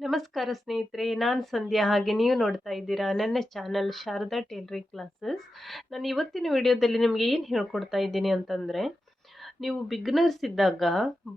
ನಮಸ್ಕಾರ ಸ್ನೇಹಿತರೆ, ನಾನು ಸಂಧ್ಯಾ ಹಾಗೆ ನೀವು ನೋಡ್ತಾ ಇದ್ದೀರಾ ನನ್ನ ಚಾನಲ್ ಶಾರದಾ ಟೇಲರಿಂಗ್ ಕ್ಲಾಸಸ್. ನಾನು ಇವತ್ತಿನ ವಿಡಿಯೋದಲ್ಲಿ ನಿಮಗೆ ಏನು ಹೇಳ್ಕೊಡ್ತಾ ಇದ್ದೀನಿ ಅಂತಂದರೆ, ನೀವು ಬಿಗ್ನರ್ಸ್ ಇದ್ದಾಗ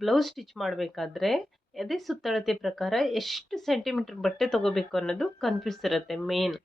ಬ್ಲೌಸ್ ಸ್ಟಿಚ್ ಮಾಡಬೇಕಾದ್ರೆ ಎದೆ ಸುತ್ತಳತೆ ಪ್ರಕಾರ ಎಷ್ಟು ಸೆಂಟಿಮೀಟ್ರ್ ಬಟ್ಟೆ ತೊಗೋಬೇಕು ಅನ್ನೋದು ಕನ್ಫ್ಯೂಸ್ ಇರುತ್ತೆ ಮೇನ್.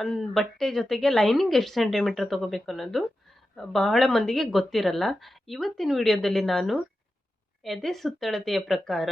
ಅನ್ ಬಟ್ಟೆ ಜೊತೆಗೆ ಲೈನಿಂಗ್ ಎಷ್ಟು ಸೆಂಟಿಮೀಟ್ರ್ ತೊಗೋಬೇಕು ಅನ್ನೋದು ಬಹಳ ಮಂದಿಗೆ ಗೊತ್ತಿರಲ್ಲ. ಇವತ್ತಿನ ವಿಡಿಯೋದಲ್ಲಿ ನಾನು ಎದೆ ಸುತ್ತಳತೆಯ ಪ್ರಕಾರ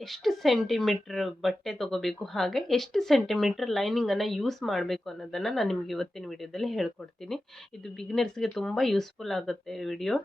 ಎಷ್ಟು ಸೆಂಟಿಮೀಟ್ರ್ ಬಟ್ಟೆ ತೊಗೋಬೇಕು, ಹಾಗೆ ಎಷ್ಟು ಸೆಂಟಿಮೀಟ್ರ್ ಲೈನಿಂಗನ್ನು ಯೂಸ್ ಮಾಡಬೇಕು ಅನ್ನೋದನ್ನು ನಾನು ನಿಮಗೆ ಇವತ್ತಿನ ವಿಡಿಯೋದಲ್ಲಿ ಹೇಳ್ಕೊಡ್ತೀನಿ. ಇದು ಬಿಗಿನರ್ಸ್ಗೆ ತುಂಬ ಯೂಸ್ಫುಲ್ ಆಗುತ್ತೆ ವಿಡಿಯೋ.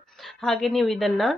ಹಾಗೆ ನೀವು ಇದನ್ನು,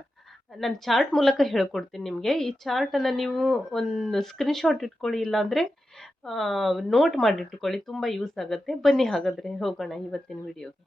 ನಾನು ಚಾರ್ಟ್ ಮೂಲಕ ಹೇಳ್ಕೊಡ್ತೀನಿ ನಿಮಗೆ. ಈ ಚಾರ್ಟನ್ನು ನೀವು ಒಂದು ಸ್ಕ್ರೀನ್ಶಾಟ್ ಇಟ್ಕೊಳ್ಳಿ, ಇಲ್ಲಾಂದರೆ ನೋಟ್ ಮಾಡಿಟ್ಕೊಳ್ಳಿ. ತುಂಬ ಯೂಸ್ ಆಗುತ್ತೆ. ಬನ್ನಿ ಹಾಗಾದರೆ ಹೋಗೋಣ ಇವತ್ತಿನ ವಿಡಿಯೋಗೆ.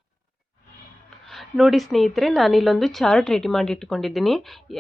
ನೋಡಿ ಸ್ನೇಹಿತರೆ, ನಾನಿಲ್ಲೊಂದು ಚಾರ್ಟ್ ರೆಡಿ ಮಾಡಿ ಇಟ್ಕೊಂಡಿದ್ದೀನಿ.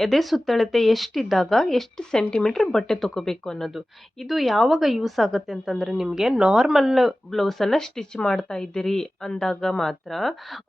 ಎದೆ ಸುತ್ತಳತೆ ಎಷ್ಟಿದ್ದಾಗ ಎಷ್ಟು ಸೆಂಟಿಮೀಟ್ರ್ ಬಟ್ಟೆ ತೊಗೋಬೇಕು ಅನ್ನೋದು. ಇದು ಯಾವಾಗ ಯೂಸ್ ಆಗುತ್ತೆ ಅಂತಂದರೆ ನಿಮಗೆ ನಾರ್ಮಲ್ ಬ್ಲೌಸನ್ನು ಸ್ಟಿಚ್ ಮಾಡ್ತಾ ಇದ್ದೀರಿ ಅಂದಾಗ ಮಾತ್ರ.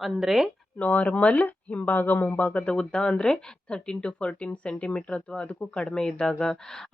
ಅಂದರೆ ನಾರ್ಮಲ್ ಹಿಂಭಾಗ ಮುಂಭಾಗದ ಉದ್ದ ಅಂದರೆ ಥರ್ಟೀನ್ ಟು ಫೋರ್ಟೀನ್ ಸೆಂಟಿಮೀಟ್ರ್ ಅಥವಾ ಅದಕ್ಕೂ ಕಡಿಮೆ ಇದ್ದಾಗ.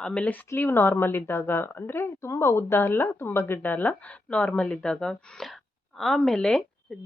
ಆಮೇಲೆ ಸ್ಲೀವ್ ನಾರ್ಮಲ್ ಇದ್ದಾಗ ಅಂದರೆ ತುಂಬ ಉದ್ದ ಅಲ್ಲ, ತುಂಬ ಗಿಡ್ಡ ಅಲ್ಲ ನಾರ್ಮಲ್ ಇದ್ದಾಗ. ಆಮೇಲೆ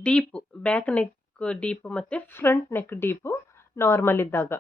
ಡೀಪ್ ಬ್ಯಾಕ್ ನೆಕ್ ಡೀಪ್ ಮತ್ತು ಫ್ರಂಟ್ ನೆಕ್ ಡೀಪು ನಾರ್ಮಲ್ ಇದ್ದಾಗ.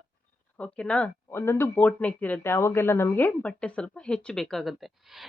ಓಕೆನಾ ಒಂದೊಂದು ಬೋಟ್ ನೆಕ್ ಇರುತ್ತೆ. ಅವಾಗೆಲ್ಲ ನಮಗೆ ಬಟ್ಟೆ ಸ್ವಲ್ಪ ಹೆಚ್ಚು ಬೇಕಾಗುತ್ತೆ.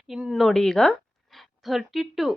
ಇನ್ನು ನೋಡಿ ಈಗ ಥರ್ಟಿ ಟು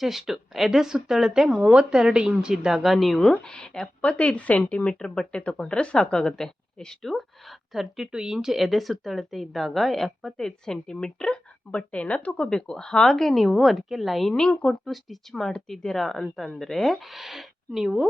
ಚೆಸ್ಟು ಎದೆ ಸುತ್ತಳತೆ ಮೂವತ್ತೆರಡು ಇಂಚ್ ಇದ್ದಾಗ ನೀವು ಎಪ್ಪತ್ತೈದು ಸೆಂಟಿಮೀಟ್ರ್ ಬಟ್ಟೆ ತೊಗೊಂಡ್ರೆ ಸಾಕಾಗುತ್ತೆ. ಎಷ್ಟು? ಥರ್ಟಿ ಟು ಇಂಚ್ ಎದೆ ಸುತ್ತಳತೆ ಇದ್ದಾಗ ಎಪ್ಪತ್ತೈದು ಸೆಂಟಿಮೀಟ್ರ್ ಬಟ್ಟೆಯನ್ನು ತಗೋಬೇಕು. ಹಾಗೆ ನೀವು ಅದಕ್ಕೆ ಲೈನಿಂಗ್ ಕೊಟ್ಟು ಸ್ಟಿಚ್ ಮಾಡ್ತಿದ್ದೀರಾ ಅಂತಂದರೆ ನೀವು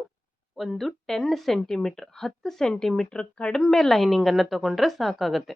ಒಂದು ಟೆನ್ ಸೆಂಟಿಮೀಟ್ರ್ ಹತ್ತು ಸೆಂಟಿಮೀಟ್ರ್ ಕಡಿಮೆ ಲೈನಿಂಗನ್ನು ತಗೊಂಡ್ರೆ ಸಾಕಾಗುತ್ತೆ.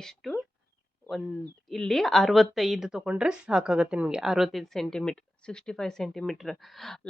ಎಷ್ಟು? ಒಂದು, ಇಲ್ಲಿ ಅರವತ್ತೈದು ತೊಗೊಂಡ್ರೆ ಸಾಕಾಗುತ್ತೆ ನಿಮಗೆ. ಅರವತ್ತೈದು centimetre sixty five centimetre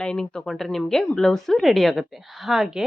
lining ತೊಗೊಂಡ್ರೆ ನಿಮಗೆ ಬ್ಲೌಸು ರೆಡಿ ಆಗುತ್ತೆ. ಹಾಗೆ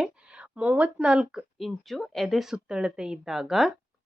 ಮೂವತ್ತ್ನಾಲ್ಕು ಇಂಚು ಎದೆ ಸುತ್ತಳತೆ ಇದ್ದಾಗ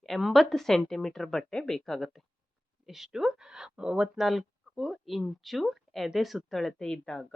ಎಂಬತ್ತು ಸೆಂಟಿಮೀಟ್ರ್ ಬಟ್ಟೆ ಬೇಕಾಗುತ್ತೆ. ಎಷ್ಟು? ಮೂವತ್ತ್ನಾಲ್ಕು ಇಂಚು ಎದೆ ಸುತ್ತಳತೆ ಇದ್ದಾಗ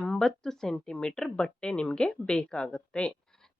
ಎಂಬತ್ತು ಸೆಂಟಿಮೀಟ್ರ್ ಬಟ್ಟೆ ನಿಮಗೆ ಬೇಕಾಗುತ್ತೆ.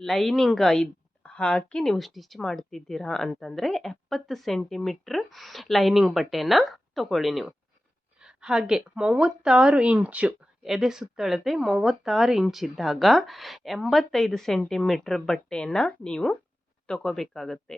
ಲೈನಿಂಗ್ ಇದ್ ಹಾಕಿ ನೀವು ಸ್ಟಿಚ್ ಮಾಡ್ತಿದ್ದೀರಾ ಅಂತಂದರೆ ಎಪ್ಪತ್ತು ಸೆಂಟಿಮೀಟ್ರ್ ಲೈನಿಂಗ್ ಬಟ್ಟೆನ ತಗೊಳ್ಳಿ ನೀವು. ಹಾಗೆ ಮೂವತ್ತಾರು ಇಂಚು ಎದೆ ಸುತ್ತಳತೆ ಮೂವತ್ತಾರು ಇಂಚ್ ಇದ್ದಾಗ ಎಂಬತ್ತೈದು ಸೆಂಟಿಮೀಟ್ರ್ ಬಟ್ಟೆಯನ್ನು ನೀವು ತಗೋಬೇಕಾಗತ್ತೆ.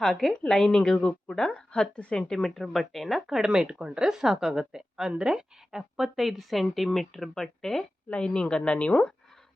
ಹಾಗೆ ಲೈನಿಂಗಿಗೂ ಕೂಡ ಹತ್ತು ಸೆಂಟಿಮೀಟ್ರ್ ಬಟ್ಟೆನ ಕಡಿಮೆ ಇಟ್ಕೊಂಡ್ರೆ ಸಾಕಾಗುತ್ತೆ. ಅಂದರೆ ಎಪ್ಪತ್ತೈದು ಸೆಂಟಿಮೀಟ್ರ್ ಬಟ್ಟೆ ಲೈನಿಂಗನ್ನು ನೀವು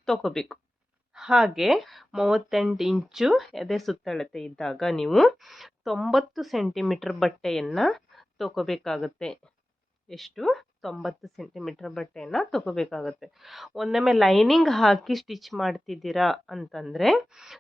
ತೊಗೋಬೇಕು. ಹಾಗೆ ಮೂವತ್ತೆಂಟು ಇಂಚು ಎದೆ ಸುತ್ತಳತೆ ಇದ್ದಾಗ ನೀವು ತೊಂಬತ್ತು ಸೆಂಟಿಮೀಟ್ರ್ ಬಟ್ಟೆಯನ್ನು ತೊಗೋಬೇಕಾಗುತ್ತೆ. ಎಷ್ಟು? ತೊಂಬತ್ತು ಸೆಂಟಿಮೀಟ್ರ್ ಬಟ್ಟೆಯನ್ನು ತಗೋಬೇಕಾಗುತ್ತೆ. ಒಂದೊಮ್ಮೆ ಲೈನಿಂಗ್ ಹಾಕಿ ಸ್ಟಿಚ್ ಮಾಡ್ತಿದ್ದೀರಾ ಅಂತಂದರೆ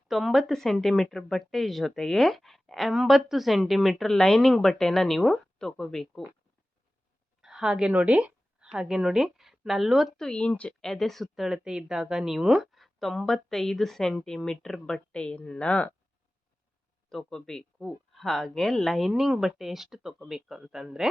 ತೊಂಬತ್ತು ಸೆಂಟಿಮೀಟ್ರ್ ಬಟ್ಟೆ ಜೊತೆಗೆ ಎಂಬತ್ತು ಸೆಂಟಿಮೀಟ್ರ್ ಲೈನಿಂಗ್ ಬಟ್ಟೆನ ನೀವು ತೊಗೋಬೇಕು. ಹಾಗೆ ನೋಡಿ ಹಾಗೆ ನೋಡಿ. ನಲ್ವತ್ತು ಇಂಚ್ ಎದೆ ಸುತ್ತಳತೆ ಇದ್ದಾಗ ನೀವು ತೊಂಬತ್ತೈದು ಸೆಂಟಿಮೀಟ್ರ್ ಬಟ್ಟೆಯನ್ನು ತೊಗೋಬೇಕು. ಹಾಗೆ ಲೈನಿಂಗ್ ಬಟ್ಟೆ ಎಷ್ಟು ತಗೋಬೇಕು ಅಂತಂದರೆ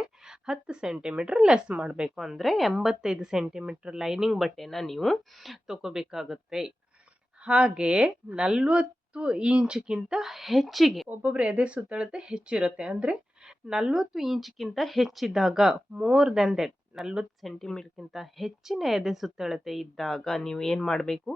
ಹತ್ತು ಸೆಂಟಿಮೀಟ್ರ್ ಲೆಸ್ ಮಾಡಬೇಕು. ಅಂದರೆ ಎಂಬತ್ತೈದು ಸೆಂಟಿಮೀಟ್ರ್ ಲೈನಿಂಗ್ ಬಟ್ಟೆನ ನೀವು ತಗೋಬೇಕಾಗುತ್ತೆ. ಹಾಗೆ ನಲ್ವತ್ತು ಇಂಚ್ಗಿಂತ ಹೆಚ್ಚಿಗೆ ಒಬ್ಬೊಬ್ಬರು ಎದೆ ಸುತ್ತಳತೆ ಹೆಚ್ಚಿರುತ್ತೆ. ಅಂದರೆ ನಲ್ವತ್ತು ಇಂಚ್ಗಿಂತ ಹೆಚ್ಚಿದ್ದಾಗ ಮೋರ್ ದೆನ್ ದಟ್ ನಲ್ವತ್ತು ಸೆಂಟಿಮೀಟ್ರ್ಗಿಂತ ಹೆಚ್ಚಿನ ಎದೆ ಸುತ್ತಳತೆ ಇದ್ದಾಗ ನೀವು ಏನು ಮಾಡಬೇಕು?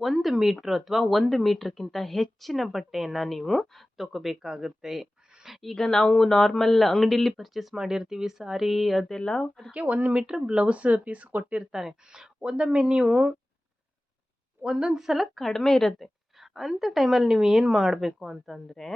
ಒಂದು ಮೀಟ್ರ್ ಅಥವಾ ಒಂದು ಮೀಟ್ರ್ಗಿಂತ ಹೆಚ್ಚಿನ ಬಟ್ಟೆಯನ್ನು ನೀವು ತಗೋಬೇಕಾಗುತ್ತೆ. ಈಗ ನಾವು ನಾರ್ಮಲ್ ಅಂಗಡಿಲಿ ಪರ್ಚೇಸ್ ಮಾಡಿರ್ತೀವಿ ಸಾರಿ ಅದೆಲ್ಲ ಅದಕ್ಕೆ ಒಂದು ಮೀಟ್ರ್ ಬ್ಲೌಸ್ ಪೀಸ್ ಕೊಟ್ಟಿರ್ತಾರೆ. ಒಂದೊಮ್ಮೆ ನೀವು ಒಂದೊಂದು ಸಲ ಕಡಿಮೆ ಇರುತ್ತೆ. ಅಂಥ ಟೈಮಲ್ಲಿ ನೀವು ಏನು ಮಾಡಬೇಕು ಅಂತಂದರೆ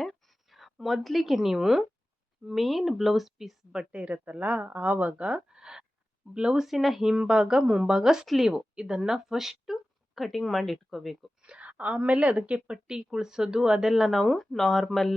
ಮೊದಲಿಗೆ ನೀವು ಮೇನ್ ಬ್ಲೌಸ್ ಪೀಸ್ ಬಟ್ಟೆ ಇರುತ್ತಲ್ಲ ಆವಾಗ ಬ್ಲೌಸಿನ ಹಿಂಭಾಗ, ಮುಂಭಾಗ ಸ್ಲೀವು. ಇದನ್ನು ಫಸ್ಟು ಕಟಿಂಗ್ ಮಾಡಿ ಇಟ್ಕೋಬೇಕು. ಆಮೇಲೆ ಅದಕ್ಕೆ ಪಟ್ಟಿ ಕುಳಿಸೋದು, ಅದೆಲ್ಲ ನಾವು ನಾರ್ಮಲ್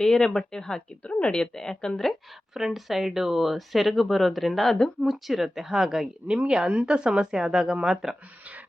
ಬೇರೆ ಬಟ್ಟೆ ಹಾಕಿದ್ರು ನಡೆಯುತ್ತೆ. ಯಾಕಂದರೆ ಫ್ರಂಟ್ ಸೈಡು ಸೆರಗು ಬರೋದ್ರಿಂದ ಅದು ಮುಚ್ಚಿರುತ್ತೆ. ಹಾಗಾಗಿ ನಿಮಗೆ ಅಂಥ ಸಮಸ್ಯೆ ಆದಾಗ ಮಾತ್ರ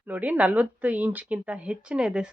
ನೋಡಿ, ನಲ್ವತ್ತು ಇಂಚ್ಗಿಂತ ಹೆಚ್ಚಿನ ಎದೆ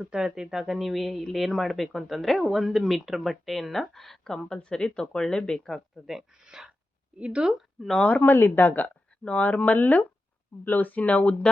ಇದ್ದಾಗ ನೀವು ಇಲ್ಲಿ ಏನು ಮಾಡಬೇಕು ಅಂತಂದರೆ ಒಂದು ಮೀಟ್ರ್ ಬಟ್ಟೆಯನ್ನು ಕಂಪಲ್ಸರಿ ತಗೊಳ್ಳೇಬೇಕಾಗ್ತದೆ. ಇದು ನಾರ್ಮಲ್ ಇದ್ದಾಗ ನಾರ್ಮಲ್ಲು ಬ್ಲೌಸಿನ ಉದ್ದ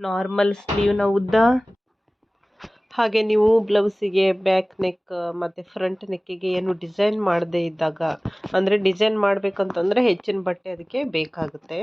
ನಾರ್ಮಲ್ ಸ್ಲೀವ್ನ ಉದ್ದ. ಹಾಗೆ ನೀವು ಬ್ಲೌಸಿಗೆ ಬ್ಯಾಕ್ ನೆಕ್ ಮತ್ತು ಫ್ರಂಟ್ ನೆಕ್ಕಿಗೆ ಏನು ಡಿಸೈನ್ ಮಾಡದೇ ಇದ್ದಾಗ, ಅಂದರೆ ಡಿಸೈನ್ ಮಾಡಬೇಕಂತಂದರೆ ಹೆಚ್ಚಿನ ಬಟ್ಟೆ ಅದಕ್ಕೆ ಬೇಕಾಗುತ್ತೆ.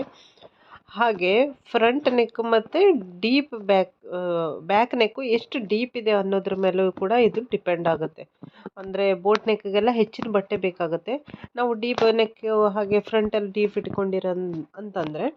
ಹಾಗೆ ಫ್ರಂಟ್ ನೆಕ್ ಮತ್ತು ಡೀಪ್ ಬ್ಯಾಕ್ ಬ್ಯಾಕ್ ನೆಕ್ಕು ಎಷ್ಟು ಡೀಪ್ ಇದೆ ಅನ್ನೋದ್ರ ಮೇಲೂ ಕೂಡ ಇದು ಡಿಪೆಂಡ್ ಆಗುತ್ತೆ. ಅಂದರೆ ಬೋಟ್ ನೆಕ್ಗೆಲ್ಲ ಹೆಚ್ಚಿನ ಬಟ್ಟೆ ಬೇಕಾಗುತ್ತೆ. ನಾವು ಡೀಪ್ ನೆಕ್ ಹಾಗೆ ಫ್ರಂಟಲ್ಲಿ ಡೀಪ್ ಇಟ್ಕೊಂಡಿರೋ ಅಂತಂದರೆ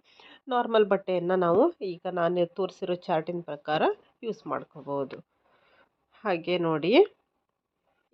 ನಾರ್ಮಲ್ ಬಟ್ಟೆಯನ್ನು ನಾವು ಈಗ ನಾನು ತೋರಿಸಿರೋ ಚಾರ್ಟಿನ ಪ್ರಕಾರ ಯೂಸ್ ಮಾಡ್ಕೋಬೋದು ಹಾಗೆ ನೋಡಿ.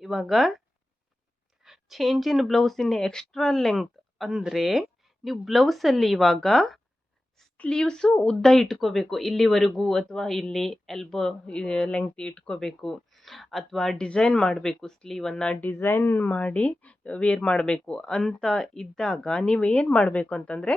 ಇವಾಗ change in blouse in extra length ಅಂದರೆ ನೀವು ಬ್ಲೌಸಲ್ಲಿ ಇವಾಗ ಸ್ಲೀವ್ಸು ಉದ್ದ ಇಟ್ಕೋಬೇಕು. ಇಲ್ಲಿವರೆಗೂ ಅಥವಾ ಇಲ್ಲಿ ಎಲ್ಬೋ ಲೆಂಗ್ತ್ ಇಟ್ಕೋಬೇಕು. ಅಥವಾ ಡಿಸೈನ್ ಮಾಡಬೇಕು ಸ್ಲೀವನ್ನು ಡಿಸೈನ್ ಮಾಡಿ ವೇರ್ ಮಾಡಬೇಕು. ಅಂತ ಇದ್ದಾಗ ನೀವು ಏನು ಮಾಡಬೇಕು ಅಂತಂದರೆ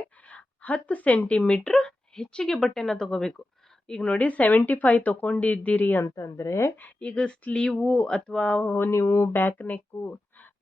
ಹತ್ತು ಸೆಂಟಿಮೀಟ್ರ್ ಹೆಚ್ಚಿಗೆ ಬಟ್ಟೆನ ತಗೋಬೇಕು. ಈಗ ನೋಡಿ ಸೆವೆಂಟಿ ಫೈವ್ ತೊಗೊಂಡಿದ್ದೀರಿ ಅಂತಂದರೆ ಈಗ ಸ್ಲೀವು ಅಥವಾ ನೀವು ಬ್ಯಾಕ್ ನೆಕ್ಕು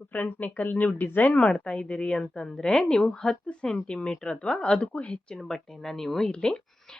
ಫ್ರಂಟ್ ನೆಕ್ಕಲ್ಲಿ ನೀವು ಡಿಸೈನ್ ಮಾಡ್ತಾ ಇದ್ದೀರಿ ಅಂತಂದರೆ ನೀವು ಹತ್ತು ಸೆಂಟಿಮೀಟ್ರ್ ಅಥವಾ ಅದಕ್ಕೂ ಹೆಚ್ಚಿನ ಬಟ್ಟೆನ ನೀವು ಇಲ್ಲಿ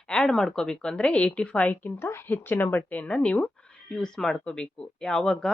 ಆ್ಯಡ್ ಮಾಡ್ಕೋಬೇಕು. ಅಂದರೆ ಏಯ್ಟಿ ಫೈವ್ಗಿಂತ ಹೆಚ್ಚಿನ ಬಟ್ಟೆಯನ್ನು ನೀವು ಯೂಸ್ ಮಾಡ್ಕೋಬೇಕು. ಯಾವಾಗ?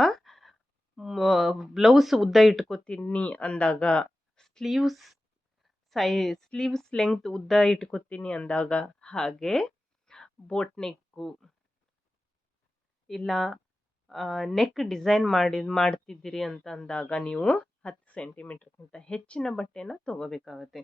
ಬ್ಲೌಸ್ ಉದ್ದ ಇಟ್ಕೋತೀನಿ ಅಂದಾಗ ಸ್ಲೀವ್ಸ್ ಸೈ ಸ್ಲೀವ್ಸ್ ಲೆಂತ್ ಉದ್ದ ಇಟ್ಕೋತೀನಿ ಅಂದಾಗ ಹಾಗೆ ಬೋಟ್ ನೆಕ್ಕು ಇಲ್ಲ ನೆಕ್ ಡಿಸೈನ್ ಮಾಡಿ, ಮಾಡ್ತಿದ್ದೀರಿ ಅಂತ ಅಂದಾಗ ನೀವು ಹತ್ತು ಸೆಂಟಿಮೀಟ್ರ್ಗಿಂತ ಹೆಚ್ಚಿನ ಬಟ್ಟೆನ ತೊಗೋಬೇಕಾಗುತ್ತೆ.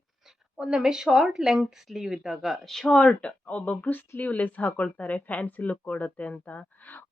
ಒಂದೊಮ್ಮೆ ಶಾರ್ಟ್ ಲೆಂತ್ ಸ್ಲೀವ್ ಇದ್ದಾಗ ಶಾರ್ಟ್ ಒಬ್ಬೊಬ್ಬರು ಸ್ಲೀವ್ಲೆಸ್ ಹಾಕೊಳ್ತಾರೆ ಫ್ಯಾನ್ಸಿ ಲುಕ್ ಕೊಡುತ್ತೆ ಅಂತ.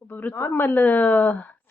ಒಬ್ಬೊಬ್ರು ನಾರ್ಮಲ್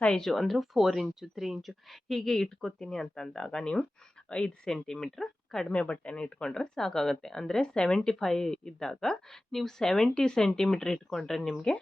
ಸೈಜು ಅಂದರೆ ಫೋರ್ ಇಂಚು ತ್ರೀ ಇಂಚು ಹೀಗೆ ಇಟ್ಕೋತೀನಿ ಅಂತಂದಾಗ ನೀವು ಐದು ಸೆಂಟಿಮೀಟ್ರ್ ಕಡಿಮೆ ಬಟ್ಟೆನ ಇಟ್ಕೊಂಡ್ರೆ ಸಾಕಾಗುತ್ತೆ. ಅಂದರೆ ಸೆವೆಂಟಿ ಫೈ ಇದ್ದಾಗ ನೀವು ಸೆವೆಂಟಿ ಸೆಂಟಿಮೀಟ್ರ್ ಇಟ್ಕೊಂಡ್ರೆ ನಿಮಗೆ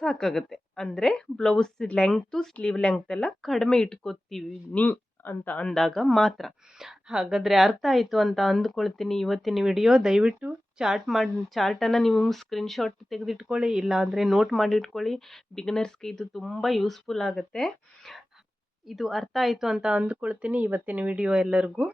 ಸಾಕಾಗುತ್ತೆ. ಅಂದರೆ ಬ್ಲೌಸ್ ಲೆಂಗ್ತು ಸ್ಲೀವ್ ಲೆಂಗ್ತ್ ಎಲ್ಲ ಕಡಿಮೆ ಇಟ್ಕೋತೀವಿ ಅಂತ ಅಂದಾಗ ಮಾತ್ರ. ಹಾಗಾದರೆ ಅರ್ಥ ಆಯಿತು ಅಂತ ಅಂದ್ಕೊಳ್ತೀನಿ ಇವತ್ತಿನ ವಿಡಿಯೋ ದಯವಿಟ್ಟು ಚಾರ್ಟ್ ಮಾಡಿ ಚಾರ್ಟನ್ನು ನೀವು ಸ್ಕ್ರೀನ್ಶಾಟ್ ತೆಗೆದಿಟ್ಕೊಳ್ಳಿ ಇಲ್ಲ ಅಂದರೆ ನೋಟ್ ಮಾಡಿ ಇಟ್ಕೊಳ್ಳಿ ಬಿಗಿನರ್ಸ್ಗೆ ಇದು ತುಂಬ ಯೂಸ್ಫುಲ್ ಆಗುತ್ತೆ. ಇದು ಅರ್ಥ ಆಯಿತು ಅಂತ ಅಂದ್ಕೊಳ್ತೀನಿ ಇವತ್ತಿನ ವಿಡಿಯೋ ಎಲ್ಲರಿಗೂ.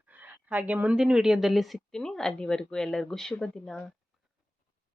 ಹಾಗೆ ಮುಂದಿನ ವಿಡಿಯೋದಲ್ಲಿ ಸಿಗ್ತೀನಿ. ಅಲ್ಲಿವರೆಗೂ ಎಲ್ಲರಿಗೂ ಶುಭ ದಿನ